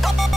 Bye.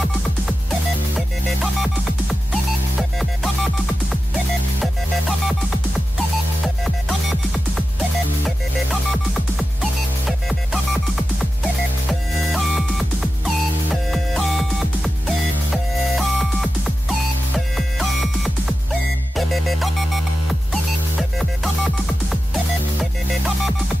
Ha ha ha!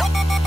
Bye.